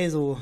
Ey, so.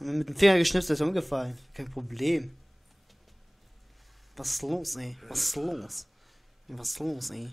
Mit dem Finger geschnipst, ist umgefallen. Kein Problem. Was ist los, ey? Was ist los? Was ist los, ey?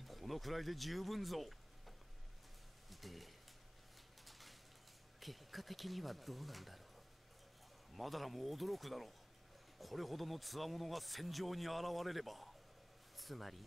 Tsumarī?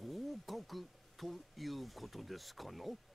合格ということですかな、ね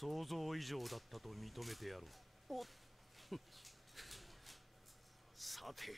想像以上だったと認めてやろうさて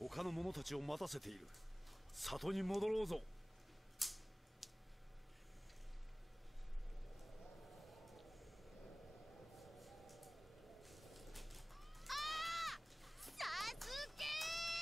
他の者たちを待たせている里に戻ろうぞ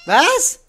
Was?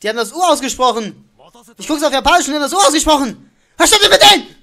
Die haben das U ausgesprochen. Ich guck's auf Japanisch und die haben das U ausgesprochen. Was stimmt denn mit denen?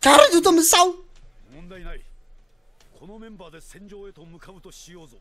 Karl, du dumme Sau. 題ない。このメンバーで戦場へと向かうとしようぞ。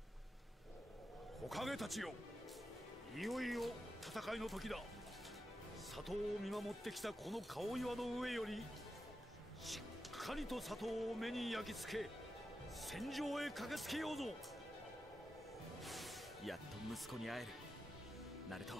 おかげたちよ。いよいよ戦いの時だ。里を見守ってきたこの顔岩の上よりしっかりと里を目に焼き付け戦場へ駆けつけようぞ。やっと息子に会える。ナルト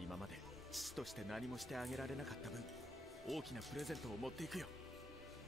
今まで父として何もしてあげられなかった分大きなプレゼントを持っていくよ。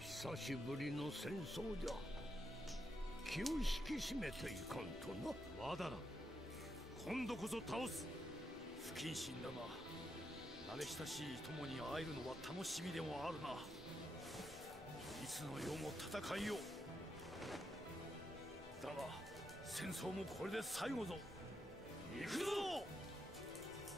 久しぶりの戦争じゃ。気を引き締めていかんとな。まだな。今度こそ倒す。不謹慎だが慣れ親しい友に会えるのは楽しみでもあるな。いつの世も戦いよだが戦争もこれで最後ぞ。行くぞ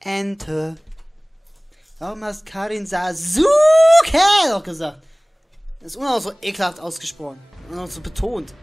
Ente. Warum hast Karin Sasuke doch gesagt? Das ist immer so ekelhaft ausgesprochen. Und noch so betont.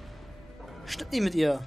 Stimmt nicht mit ihr.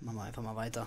Machen wir einfach mal weiter.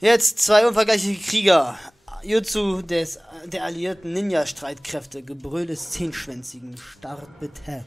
Jetzt zwei unvergleichliche Krieger. Jutsu des, der alliierten Ninja-Streitkräfte. Gebrüll des Zehnschwänzigen. Start bitte.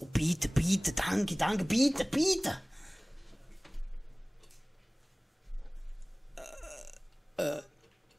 Oh, bitte, bitte, danke, danke, bitte, bitte. Äh, äh,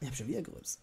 ich hab schon wieder gerülpst.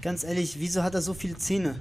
Ganz ehrlich, wieso hat er so viele Zähne?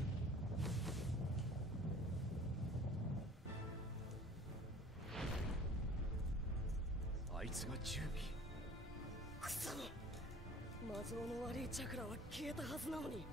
は消えたはずなのに。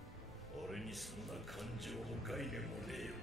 俺にそんな感情も概念もねえよ。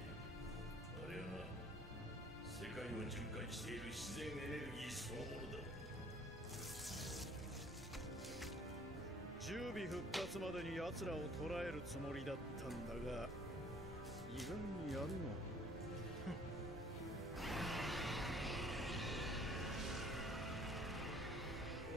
あれはな。世界を循環している自然エネルギーそのものだ。十尾復活までに奴らを捕らえるつもりだったんだが意外にやるの。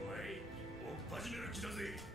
おい追っ始める気だぜ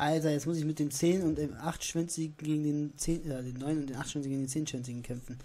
Alter, jetzt muss ich mit dem 10 und dem 8-Schwänzigen gegen den 10, äh, den 9 und den 8-Schwänzigen gegen den 10-Schwänzigen kämpfen.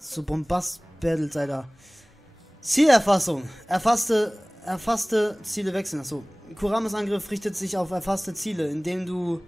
So Bombast-Battles, Alter. Zielerfassung. Erfasste, erfasste Ziele wechseln. Achso. Kuramas Angriff richtet sich auf erfasste Ziele, indem du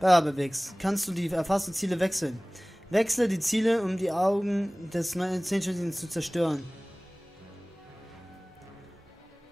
Bella bewegst. Kannst du die erfasste Ziele wechseln. Wechsle die Ziele, um die Augen des 10-Schwänzigen zu zerstören.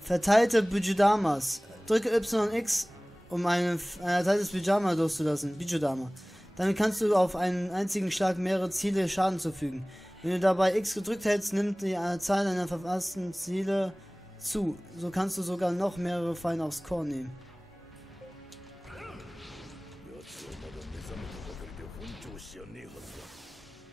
Verteilte Bujudamas. Drücke YX um eine, eine Teil des Pyjama durchzulassen. Bijudama. Damit kannst du auf einen einzigen Schlag mehrere Ziele Schaden zufügen. Wenn du dabei X gedrückt hältst, nimmt die Zahl deiner verfassten Ziele zu. So kannst du sogar noch mehrere Feinde aufs Korn nehmen.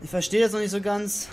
Ich verstehe das noch nicht so ganz.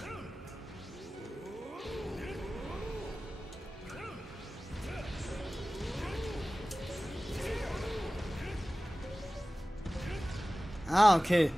Okay.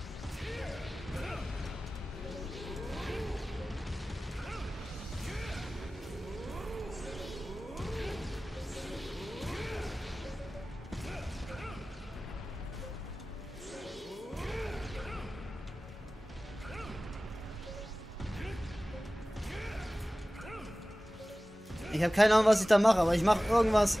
Ich habe keine Ahnung, was ich da mache, aber ich mache irgendwas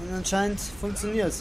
und anscheinend funktioniert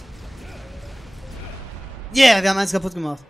Yeah, wir haben eins kaputt gemacht.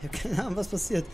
Ich habe keine Ahnung, was passiert.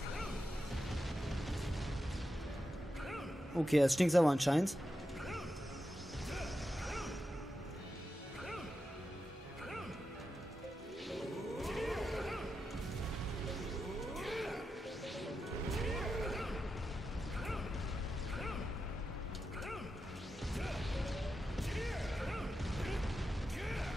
Okay, es stinkt aber anscheinend.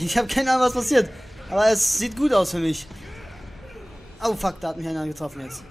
Ich habe keine Ahnung, was passiert. Aber es sieht gut aus für mich. Oh fuck, da hat mich einer getroffen jetzt.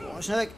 Boah, schnell weg.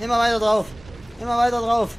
Immer weiter drauf. Immer weiter drauf.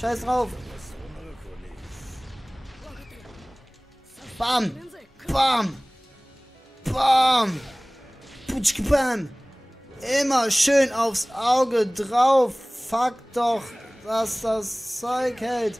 Scheiß drauf. Bam. Bam. Bam. Putschki bam. Immer schön aufs Auge drauf. Fuck doch, dass das Zeug hält.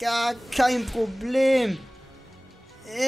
Gar kein Problem.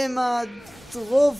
Immer drauf.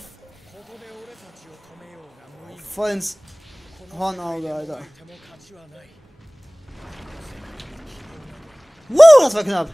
Voll ins Hornauge, Alter. Woo, das war knapp.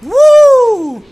Woo!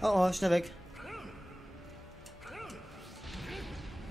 Oh, oh, schnell weg.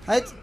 Halt!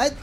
Halt!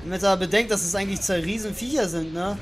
Wenn man jetzt aber bedenkt, dass es eigentlich zwei riesen Viecher sind, ne?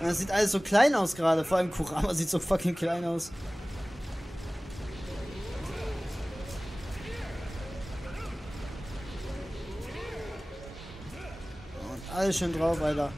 Das sieht alles so klein aus gerade. Vor allem Kurama sieht so fucking klein aus. Alles schön drauf, Alter.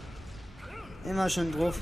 Immer schön drauf.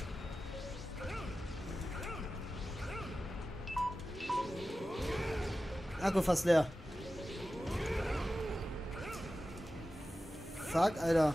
Akku fast leer. Fuck, Alter.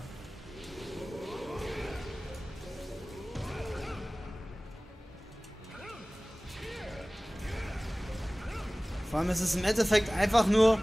Vor allem ist es im Endeffekt einfach nur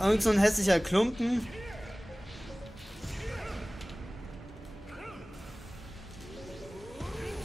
irgend so ein hässlicher Klumpen.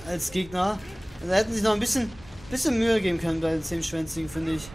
Als Gegner. Also hätten sich noch ein bisschen, bisschen Mühe geben können bei den Zehnschwänzigen, finde ich.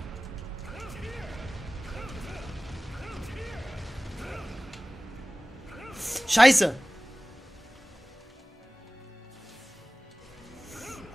Scheiße!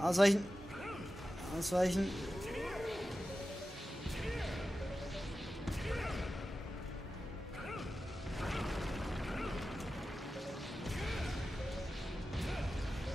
Ausweichen. Ausweichen.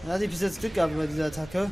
Dann hatte ich bis jetzt Glück gehabt bei dieser Attacke.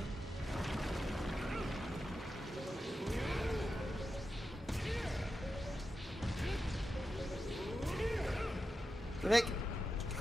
Weg!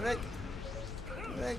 Weg! Weg!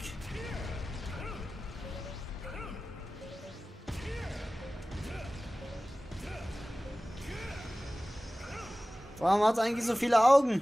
Warum hat es eigentlich so viele Augen?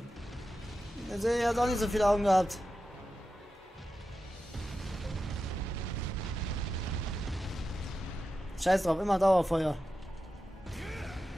Der Serie hat auch nicht so viele Augen gehabt. Scheiß drauf, immer Dauerfeuer.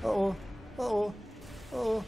Oh oh, oh oh, oh oh.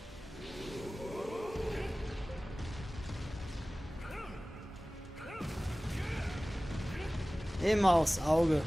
Immer aufs Auge.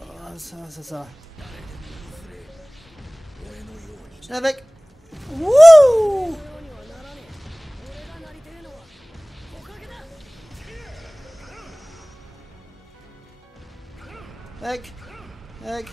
Oh, so, so, so. Schnell weg. Woo! Weg. Weg.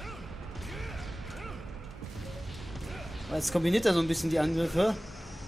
Jetzt kombiniert er so ein bisschen die Angriffe.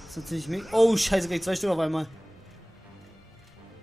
Das ist natürlich mega. Oh, scheiße, krieg zwei Stück auf einmal.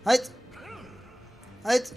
Halt! Halt!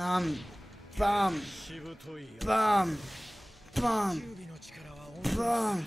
Bam. Bam. Bam. Bam. Bam.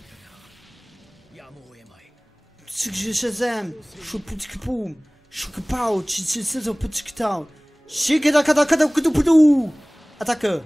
Shazam. Shuputkipum. Shukpau. Chichizoputkitau. Shigedakadakadakudupudu. Attacke.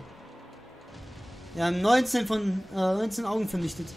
Wir haben 19 von äh, 19 Augen vernichtet.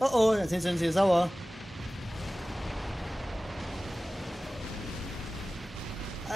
Oh oh, jetzt sind sie sauer.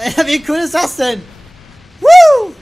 Alter, wie cool ist das denn? Woo!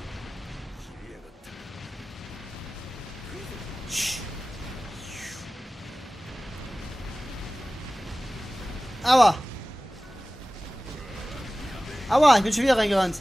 Aua! Aua, ich bin schon wieder reingerannt.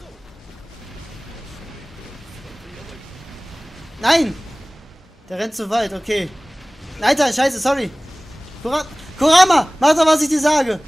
Nein! Der rennt zu weit, okay. Alter, scheiße, sorry. Kura Kurama, mach doch, was ich dir sage.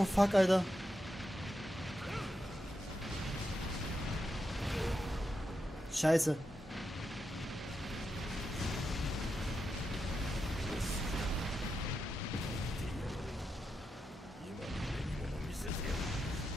Oh, fuck, Alter. Scheiße.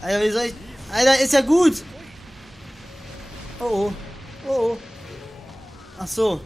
Alter, wie soll ich... Alter, ist ja gut! Oh oh. Oh oh. Ach so.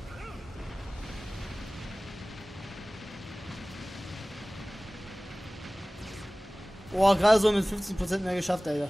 Boah, gerade so mit 50% mehr geschafft, Alter.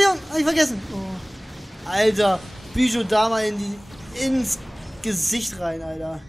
Entschuldigung, hab ich vergessen. Oh. Alter, Bijou da mal in die, ins Gesicht rein, Alter.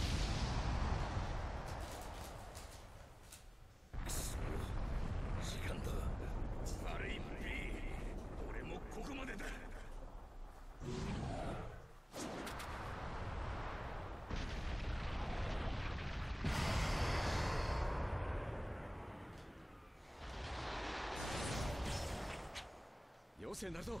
生なるぞ。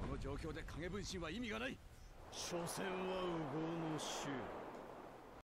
この状況で影分身は意味がない。所詮は右往の衆。